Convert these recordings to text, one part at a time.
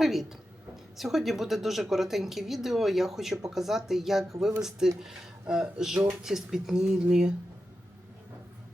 Привіт! Сьогодні буде дуже коротеньке відео. Я хочу показати, як вивести е, жовті спітнілі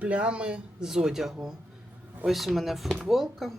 плями з одягу. Ось у мене футболка.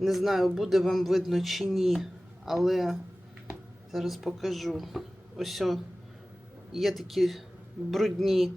Не знаю, буде вам видно чи ні, але зараз покажу. Ось є такі брудні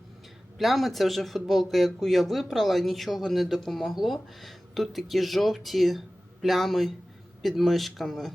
плями. Це вже футболка, яку я випрала, нічого не допомогло. Тут такі жовті плями під мишками.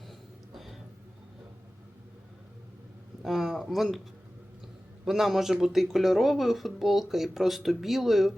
Вона може бути і кольоровою футболка, і просто білою,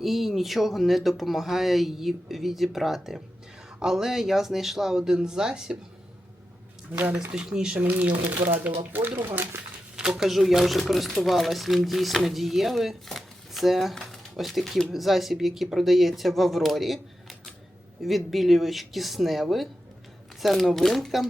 і нічого не допомагає її відібрати. Але я знайшла один засіб. Зараз, точніше, мені його порадила подруга. Покажу, я вже користувалась, він дійсно дієвий. Це ось такий засіб, який продається в Аврорі. Відбілювач кисневий. Це новинка.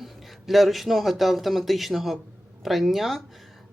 Для ручного та автоматичного прання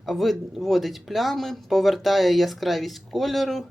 виводить плями, повертає яскравість кольору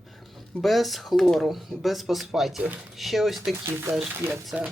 без хлору, без фосфатів. Ще ось такі теж є. Це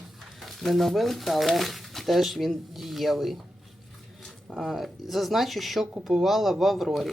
не новинка, але теж він дієвий. Зазначу, що купувала в Аврорі.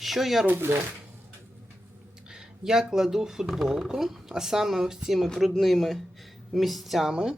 Що я роблю? Я кладу футболку, а саме ось цими брудними місцями.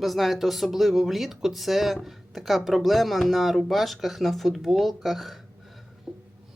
Ви знаєте, особливо влітку це така проблема на рубашках, на футболках.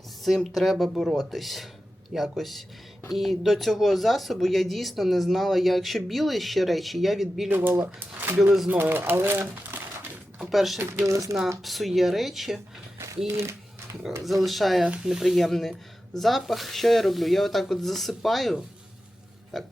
З цим треба боротись якось. І до цього засобу я дійсно не знала, я, якщо білі ще речі, я відбілювала білизною. Але, по-перше, білизна псує речі і залишає неприємний запах. Що я роблю? Я отак от засипаю. Так.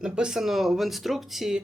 Написано в інструкції.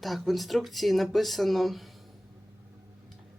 Так, в інструкції написано: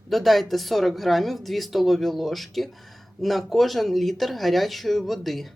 додайте 40 грамів 2 столові ложки на кожен літр гарячої води.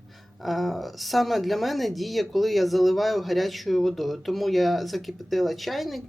Саме для мене діє, коли я заливаю гарячою водою. Тому я закипятила чайник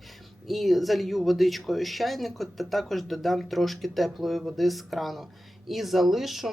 і залью водичкою з чайнику, та також додам трошки теплої води з крану. І залишу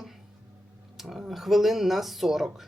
хвилин на 40.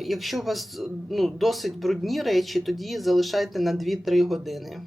Якщо у вас ну, досить брудні речі, тоді залишайте на 2-3 години.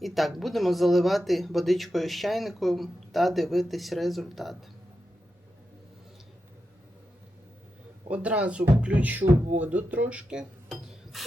І так, будемо заливати водичкою з чайником та дивитись результат. Одразу включу воду трошки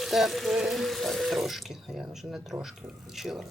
теплою. Так, трошки, я вже не трошки включила.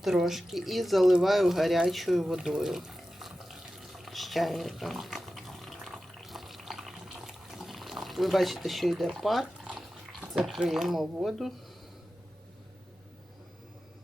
Трошки. І заливаю гарячою водою з чайником. Ви бачите, що йде пар. Закриємо воду.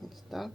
Ось так.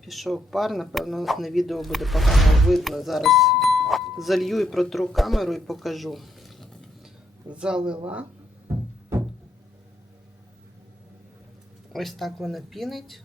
Пішов пар, напевно, на відео буде погано видно. Зараз залью і протру камеру і покажу. Залила. Ось так вона пінить.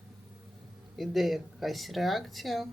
Іде якась реакція.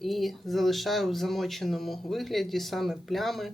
І залишаю в замоченому вигляді саме плями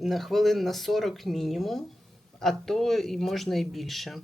на хвилин на 40 мінімум, а то і можна і більше.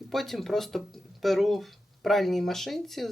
І потім просто перу в пральній машинці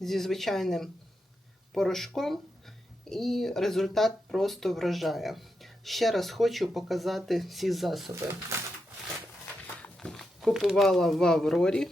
зі звичайним порошком, і результат просто вражає. Ще раз хочу показати ці засоби. Купувала в Аврорі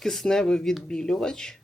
кисневий відбілювач.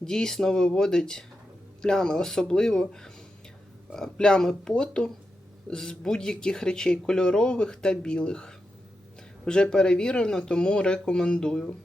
Дійсно виводить плями, особливо плями поту з будь-яких речей кольорових та білих. Вже перевірено, тому рекомендую.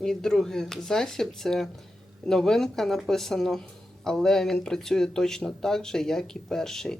І другий засіб це новинка написано, але він працює точно так же, як і перший.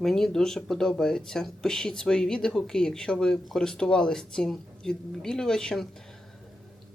Мені дуже подобається. Пишіть свої відгуки, якщо ви користувалися цим відбілювачем.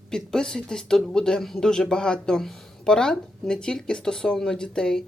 Підписуйтесь, тут буде дуже багато порад, не тільки стосовно дітей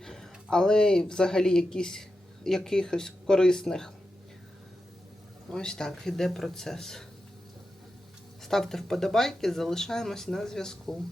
але й взагалі якісь, якихось корисних. Ось так іде процес. Ставте вподобайки, залишаємось на зв'язку.